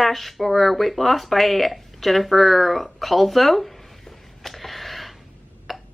Dash for Weight Loss by Jennifer Koslo.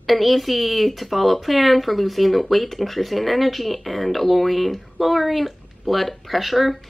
An easy to follow plan for losing weight, increasing energy, and lowering, lowering blood pressure.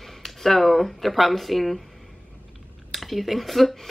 So they're promising a few things.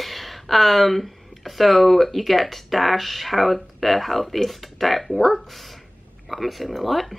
um, so you get Dash how the healthiest diet works, promising a lot.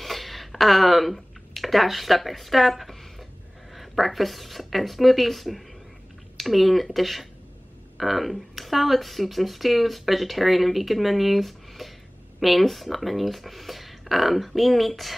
um, Dash step by step, breakfast and smoothies, main dish um, salads, soups and stews, vegetarian and vegan menus, mains, not menus, um, lean meat,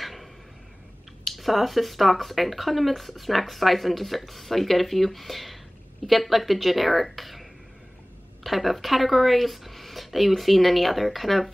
sauces, stocks, and condiments, snacks, sides, and desserts. So you get a few, you get like the generic type of categories that you would see in any other kind of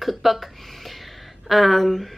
cookbook. Um,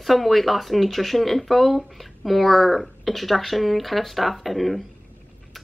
some weight loss and nutrition info, more introduction kind of stuff, and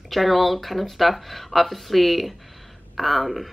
general kind of stuff. Obviously, um,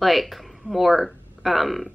like more um,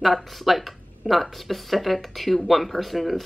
not like not specific to one person's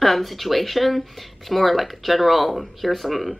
um, situation. It's more like general, here's some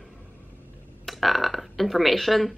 uh, information.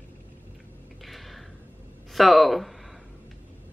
So,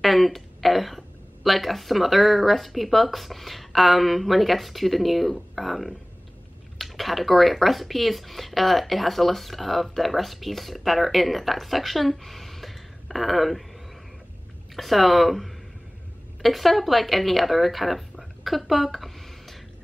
and uh, like uh, some other recipe books, um, when it gets to the new um, category of recipes, uh, it has a list of the recipes that are in that section. Um, so it's set up like any other kind of cookbook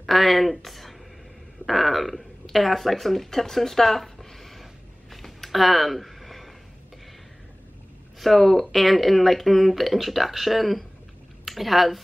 and um, it has like some tips and stuff. Um, so, and in like in the introduction, it has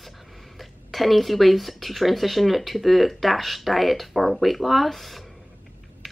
10 easy ways to transition to the DASH diet for weight loss.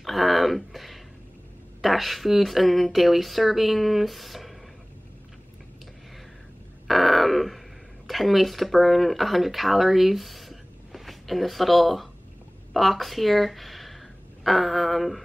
Um, DASH foods and daily servings. Um, 10 ways to burn 100 calories in this little box here. Um,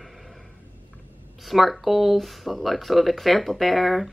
smart goals, like so the example there.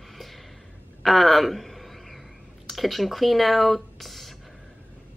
Um, kitchen clean out.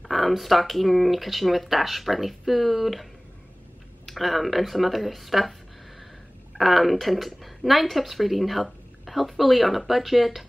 Um, stocking your kitchen with dash friendly food. Um, and some other stuff. Um, 10 9 tips for eating health healthfully on a budget.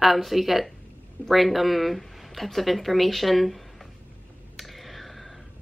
Um, so you get random types of information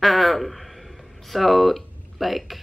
um, so like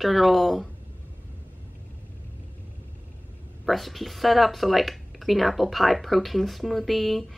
general recipe setup. So like green apple pie protein smoothie,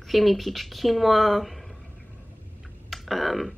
creamy peach quinoa, um,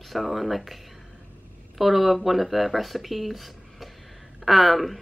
so and like photo of one of the recipes. Um,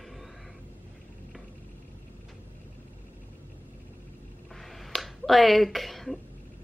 like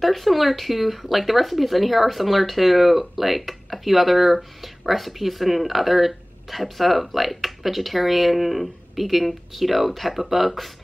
they're similar to like the recipes in here are similar to like a few other recipes and other types of like vegetarian vegan keto type of books.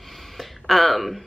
Um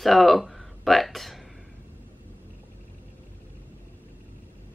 so but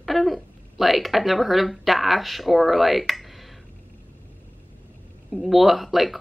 i don't like i've never heard of dash or like what like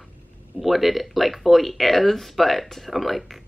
what it like fully is but i'm like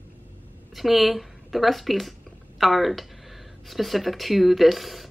to me, the recipes aren't specific to this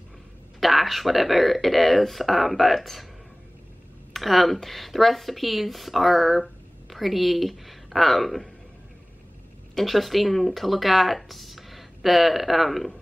dash, whatever it is, um, but um, the recipes are pretty um, interesting to look at. The um,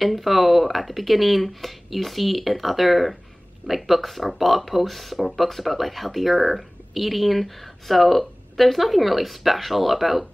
info at the beginning you see in other like books or blog posts or books about like healthier eating. So there's nothing really special about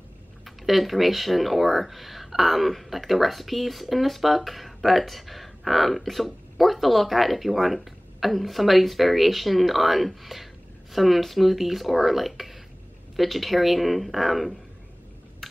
the information or um, like the recipes in this book, but um, it's worth a look at if you want um, somebody's variation on some smoothies or like vegetarian um,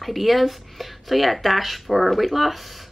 ideas. So yeah, Dash for weight loss.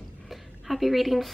Happy readings.